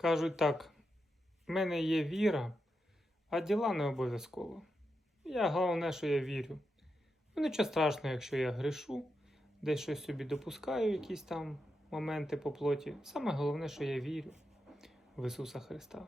Кажуть так: в мене є віра, а діла не обов'язково. Я головне, що я вірю. Ну, нічого страшного, якщо я грішу, десь щось собі допускаю, якісь там моменти по плоті. Саме головне, що я вірю в Ісуса Христа.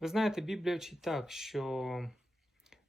Ви знаєте, Біблія вчить так, що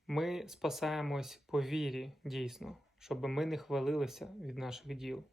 ми спасаємось по вірі, дійсно, щоб ми не хвалилися від наших діл.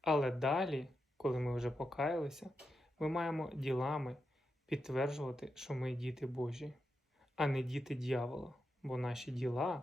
Але далі, коли ми вже покаялися, ми маємо ділами підтверджувати, що ми діти Божі, а не діти дьявола. Бо наші діла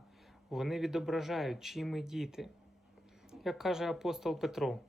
вони відображають, чи ми діти. Як каже апостол Петро,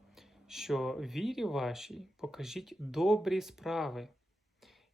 що вірі вашій покажіть добрі справи.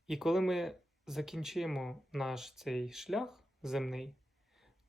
І коли ми закінчимо наш цей шлях земний,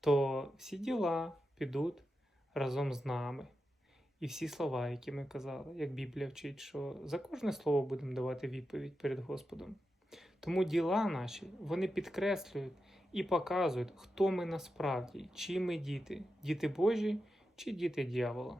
то всі діла підуть разом з нами. І всі слова, які ми казали, як Біблія вчить, що за кожне слово будемо давати відповідь перед Господом. Тому діла наші вони підкреслюють і показують, хто ми насправді, чи ми діти, діти Божі чи діти дьявола.